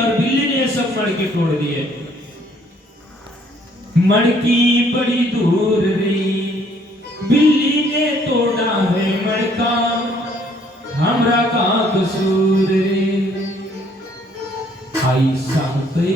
और बिल्ली ने सब मड़के तोड़ दिए मड़की बड़ी दूर रही बिल्ली ने तोड़ा है मड़का हमरा का कसूर रे आई सांगते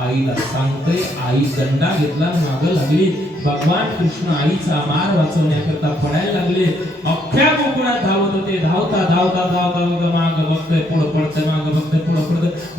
आईला सांगते आई दंडा घेतला माग लागली भगवान कृष्ण आईचा मार वाचवण्याकरता पडायला लागले अख्ख्या कोकणात धावत होते धावता धावता धावता धावता माग बघतोय पुढं पडतंय माग बघतोय पुढं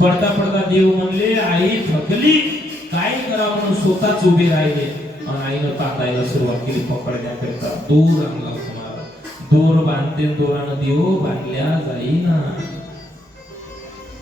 पडता पडता देव म्हणले आई थकली काय करा म्हणून स्वतःच उभे राहिले? आणि आईनं तांदायला सुरुवात केली पकडण्याकरिता दूर आणला तुम्हाला दोर बांधते दोरानं देव बांधल्या जाईना.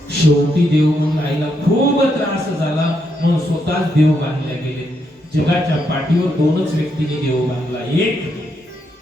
शेवटी देव म्हणून आईला खूप त्रास झाला म्हणून स्वतःच देव बांधल्या गेले. जगाच्या पाठीवर दोनच व्यक्तीने देव बांधला. एक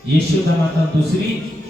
यशोदा माता दुसरी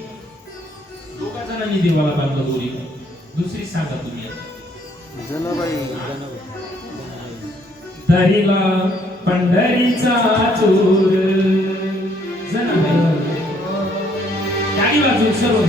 दोघा जणांनी देवाला बांधलं दोरी. दुसरी सांगा तुम्ही. आता. जनाबाई. धरिला पंढरीचा चूर. जनाबाई. गाडी वाजून सर्व.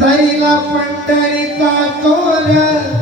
दैला पंढरीचा तोर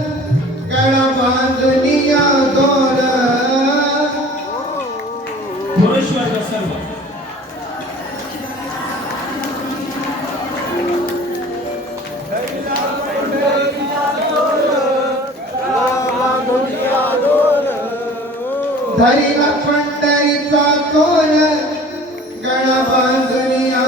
दैला पंढरीचा तोर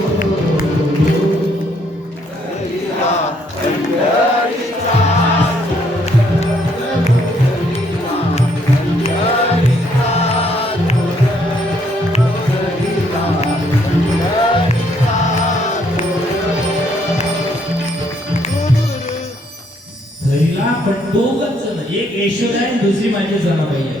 पण दोघच जण एक ऐश्वर्या आणि दुसरी माझी जनाबाई आहे.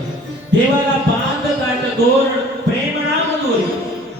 देवाला बांध काढलं दोन प्रेमणाम दोरी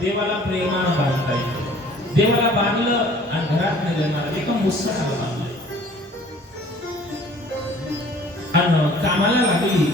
देवाला प्रेमानं बांधता येते. देवाला बांधलं आणि घरात नेलं मला एका मुसळाला बांधलं. आणि कामाला लागली.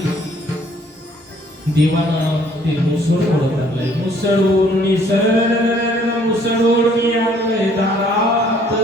देवानं ते मुसळ ओढत आणलंय. मुसळ ओढणी सर मुसळ ओढणी आणलंय दारात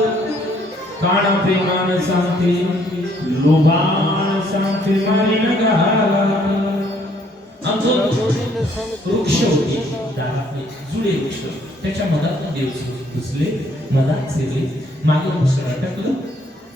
काण प्रेमान सांगते लोभान सांगते मारी नगाला आमचं वृक्ष होते दारातले जुळे वृक्ष त्याच्या मधात देव घुसले मनात शिरले मागे दुसरं टाकलं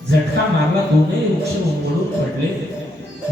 झटका मारला दोनही वृक्ष उमळून पडले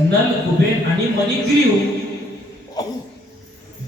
नल कुबेर आणि मणिग्रीव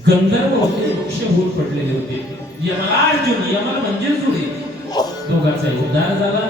गंधर्व होते वृक्ष होऊन पडलेले होते यमला अर्जुन यमल म्हणजे जुळे दोघांचा उद्धार झाला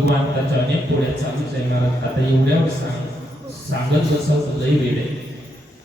भगवान त्याच्या अनेक पोळ्या चालूच आहे महाराज आता एवढ्यावर सांग सांगत बसावं लय वेळ आहे.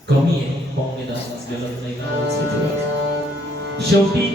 कमी आहे. पावणे दास वाजलेलं नाही ना शेवटी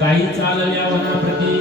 गाई चालल्या वनाप्रती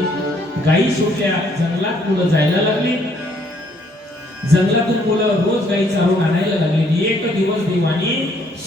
गाई सुटल्या जंगलात मुलं जायला लागली. जंगलातून मुलं रोज गाई चालून आणायला लागली. एक दिवस देवानी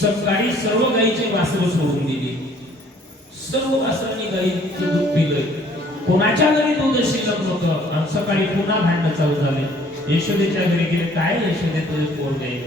सकाळी सर्व गाईचे वासरं सोडून दिली. सर्व वासरांनी गाईचे दूध पिलं. कोणाच्या घरी दूध शिल्लक होतं? आणि सकाळी पुन्हा भांडणं चालू झाले. यशोदेच्या घरी गेले. काय यशोदे तुझे कोण नाही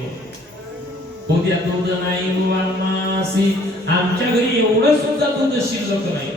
उद्या दूध नाही मासी आमच्या घरी एवढं सुद्धा दूध शिल्लक नाही.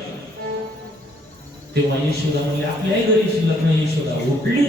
तेव्हा यशोदा म्हणले आपल्याही घरी शिल्लक नाही यशोदा उठली.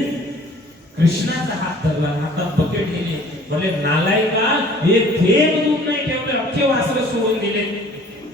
कृष्णाचा हात धरला हातात बकेट गेले म्हणजे नालायका हे थेट दूध नाही ठेवलं. अख्खे वासर सोडून दिले.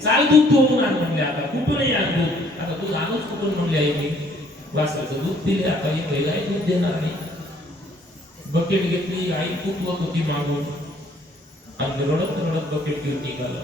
चाल दूध तोडून आण म्हणले आता कुठूनही आण दूध. आता दूध कुठून म्हणले आई मी दूध दिले आता हे पहिलाही दूध देणार नाही. बकेट घेतली आई कुठवत होती मागून. आणि रडत रडत बकेट घेऊन निघाला.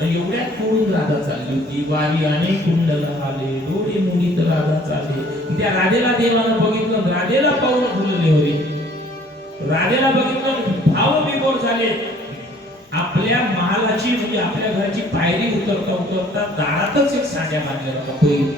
आणि एवढ्या पुढून राधा चालली होती. वारी अनेक कुंडला आले डोळे मुलीत राधा चालले. त्या राधेला देवानं बघितलं राधेला पाहून फुलले होते. राधेला बघितलं भाव विभोर झाले. आपल्या महालाची म्हणजे आपल्या घराची पायरी उतरता उतरता दारातच एक साड्या बांधल्या होता पहिली.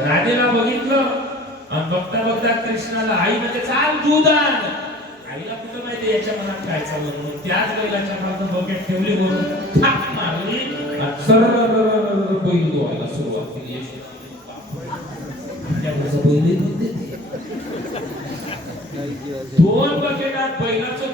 राधेला बघितलं आणि बघता बघता कृष्णाला आई म्हणजे चाल दूध आईला कुठं माहिती याच्या मनात काय चाललं म्हणून? त्याच बैलाच्या मनात बकेट ठेवली म्हणून थाप मारली सरळ बैल धुवायला सुरुवात केली. दोन बकेटात बैलाचं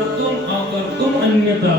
दूध काढलं करतून अन्यथा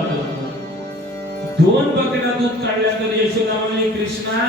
दोन बकेटात दूध काढल्या तर यशोदा म्हणली कृष्णा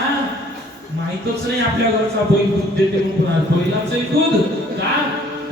माहितच नाही आपल्या घरचा बैल दूध देते म्हणून बैलाचं दूध. का?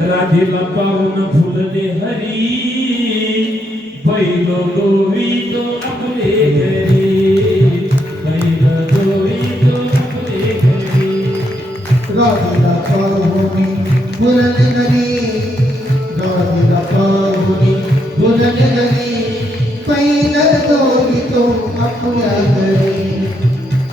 राधेला पाहून फुलले हरी बैल गोवितो आपले घरी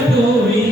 बैल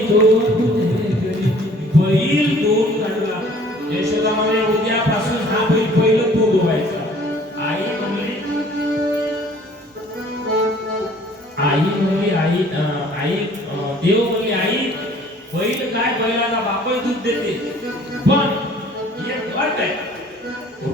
बैल दोन काढला यशोदा म्हणे उद्यापासून हा बैल पहिलं तो धुवायचा आई म्हणली आई म्हणली आई आई देव म्हणली आई बैल काय बैलाला बापय दूध देते पण एक अट आहे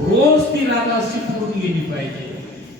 रोज ती राधा शिकवून गेली पाहिजे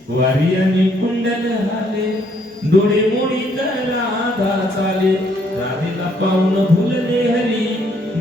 वारी आणि कुंडल हाले डोळे मोडी तर राधा चाले. पाहून फुलले हरी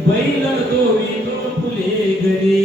बैल दोवी तो फुले घरी.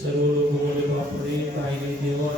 सर्व लोक म्हणले बापरे काय रे देवा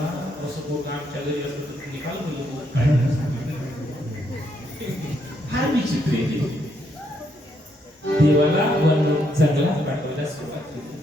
असं पोट आमच्या घरी तर निकाल बोललो काय फार विचित्र आहे. देवाला वन जंगलात पाठवायला सुरुवात केली.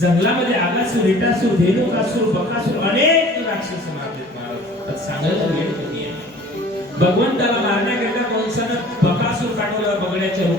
जंगलामध्ये आगासूर इटासूर धेनुकासूर बकासूर अनेक राक्षस मारलेत महाराज सांगायला वेळ कमी आहे. भगवंताला मारण्याकरिता कंसानं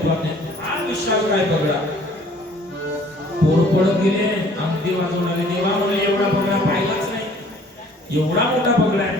बगड्याच्या आयुष्यावर काय विश्वास पोर पडत गेले आम देवा जोडाले देवा म्हणले एवढा बगडा पाहिलाच नाही. एवढा मोठा बगडा आहे.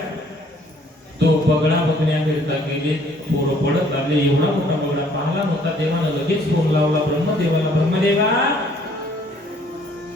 तो बगडा बघण्याकरिता गेले पोरं पडत लागले एवढा मोठा बगडा पाहला नव्हता. देवानं लगेच फोन लावला ब्रह्मदेवाला ब्रह्मदेवा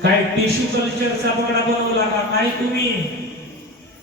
काय टिश्यू कल्चरचा बगडा बनवला का काय तुम्ही?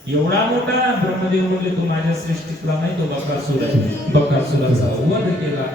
एवढा मोठा ब्रह्मदेव बोलले तू माझ्या सृष्टीतला नाही तो बकासूर आहे. बकासुराचा वध केला.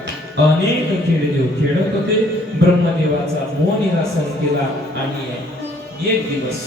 अनेक खेळदेव खेळत होते. ब्रह्मदेवाचा मोह निरासन केला आणि एक दिवस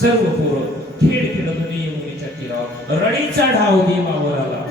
सर्व पोरं खेळ खेळत होते. यमुनेच्या तीरावर रडीचा ढाव देवावर आला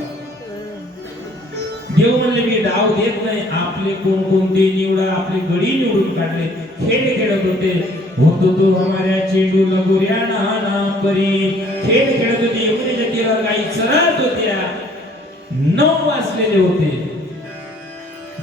देव म्हणले मी डाव देत नाही. आपले कोण कोणते निवडा आपले गडी निवडून काढले. खेळ खेळत होते. होतो हमाऱ्या चेंडू लगोऱ्या नाना परी खेळ खेळत होते यमुनेच्या तीरावर काही चरत होत्या. नऊ वाजलेले होते.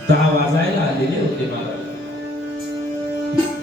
दहा वाजायला आलेले होते मला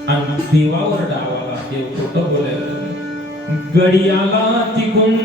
आणि देवावर डावाला देव खोट बोलायला लागले. गडियाला तिकून.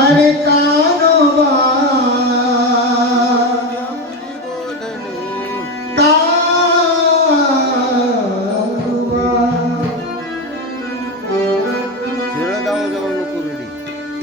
अरे कानोबा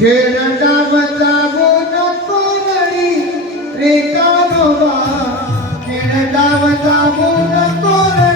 न बचा के न बचा